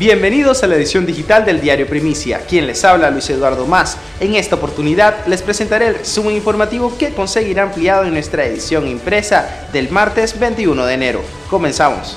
Bienvenidos a la edición digital del diario Primicia. Quien les habla, Luis Eduardo Más. En esta oportunidad les presentaré el resumen informativo que conseguirá ampliado en nuestra edición impresa del martes 21 de enero. Comenzamos.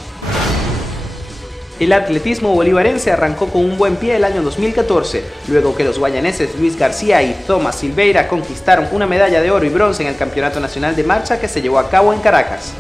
El atletismo bolivarense arrancó con un buen pie el año 2014, luego que los guayaneses Luis García y Thomas Silveira conquistaron una medalla de oro y bronce en el Campeonato Nacional de Marcha que se llevó a cabo en Caracas.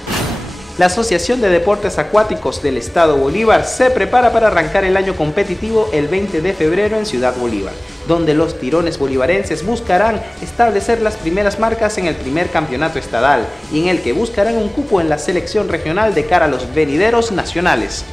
La Asociación de Deportes Acuáticos del Estado Bolívar se prepara para arrancar el año competitivo el 20 de febrero en Ciudad Bolívar, donde los tirones bolivarenses buscarán establecer las primeras marcas en el primer campeonato estadal y en el que buscarán un cupo en la selección regional de cara a los venideros nacionales.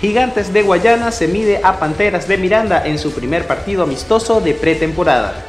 Gigantes de Guayana se mide a Panteras de Miranda en su primer partido amistoso de pretemporada.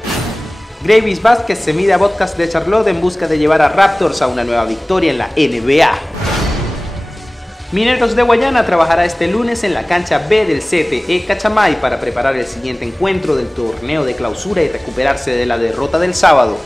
Gravis Vázquez se mide a Vodcast de Charlotte en busca de llevar a Raptors a una nueva victoria en la NBA. Mineros de Guayana trabajará este lunes en la cancha B del CTE Cachamay para preparar el siguiente encuentro del torneo de clausura y recuperarse de la derrota del sábado.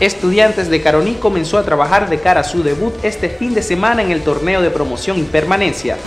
Estudiantes de Caroní comenzó a trabajar de cara a su debut este fin de semana en el torneo de promoción y permanencia.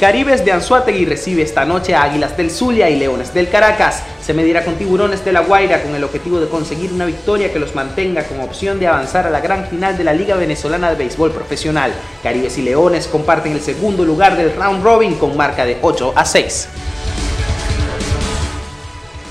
Caribes de Anzuategui recibe esta noche a Águilas del Zulia y Leones del Caracas. Se medirá con Tiburones de la Guaira con el objetivo de conseguir una victoria que los mantenga con opción de avanzar a la gran final de la Liga Venezolana de Béisbol Profesional. Caribes y Leones comparten el segundo lugar del round robin con marca de 8 a 6.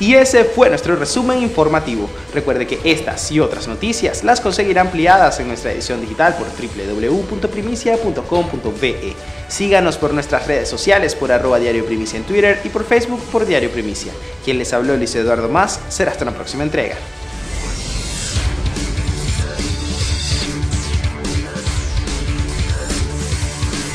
Y ese fue nuestro resumen informativo. Recuerde que estas y otras noticias las conseguirá ampliadas en nuestra edición digital por www.primicia.com.be. Síganos por nuestras redes sociales por arroba diario primicia en Twitter y por Facebook por diario primicia. Quien les habló Luis Eduardo Más será hasta la próxima entrega.